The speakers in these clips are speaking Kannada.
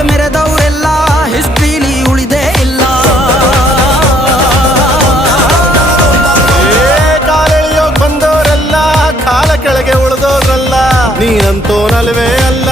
ಕಾಲು ಮೆರೆದವರೆಲ್ಲ ಹಿಸ್ಟ್ರಿಲಿ ಉಳಿದೇ ಇಲ್ಲ. ಬಂದವರೆಲ್ಲ ಕಾಲ ಕೆಳಗೆ ಉಳಿದೋದ್ರಲ್ಲ ನೀನಂತೋನಲ್ವೇ ಅಲ್ಲ.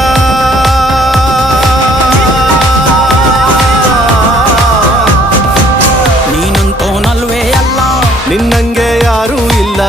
ನೀನಂತೋನಲ್ವೇ ಅಲ್ಲ. ನಿನ್ನಂಗೆ ಯಾರೂ ಇಲ್ಲ.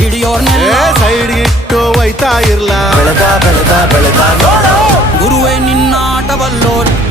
ಹಿಡಿಯೋರ್ನೆಲ್ಲ. ಸೈಡ್ ಇಟ್ಟು ಒಯ್ತಾ ಇರ್ಲ. ನೋಡ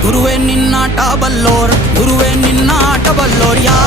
ಗುರುವೆ ನಿನ್ನ ಟಾಬಲ್ಲೋರ್ ಗುರುವೆ ನಿನ್ನ ಟಾಬಲ್ಲೋರ್ ಯಾ